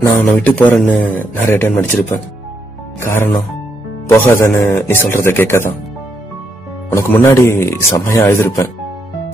நான் உன்னை விட்டு போறேன்னு நிறைய டைம் நடிச்சிருப்பேன். காரணம் போகாதன்னு நீ சொல்றத கேட்காதான். உனக்கு முன்னாடி செம்மையா அழுதிருப்பேன்.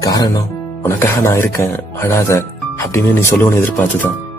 காரணம் உனக்காக நான் இருக்கேன் அழாத அப்படின்னு நீ சொல்லுவனு எதிர்பார்த்துதான்.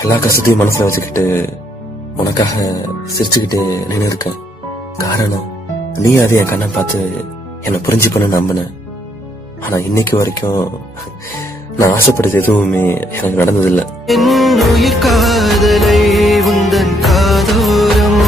எல்லா கஷ்டத்தையும் மனசுல வச்சுக்கிட்டு உனக்காக சிரிச்சுக்கிட்டு நின்று இருக்கேன் காரணம் நீ அதை என் கண்ணை பார்த்து என்னை புரிஞ்சுப்பன்னு நம்பின ஆனா இன்னைக்கு வரைக்கும் நான் ஆசைப்பட்டது எதுவுமே எனக்கு நடந்ததில்லை. காதலை உந்தன் காதோரம்.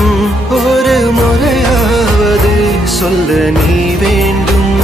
ஒரு முறையாவது சொல்ல நீ வேண்டும்.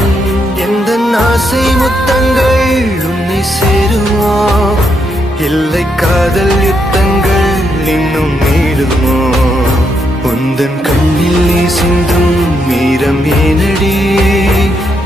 எந்த ஆசை முத்தங்கள் உன்னை சேருமோ? இல்லை காதல் யுத்தங்கள் இன்னும் நீளுமோ? உந்தன் கண்ணில் நீ சிந்தும் மீரம் ஏனடி?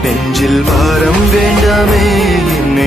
நெஞ்சில் வாரம் வேண்டாமே.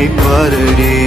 என்னை பாரடி என்னை கொல்லாத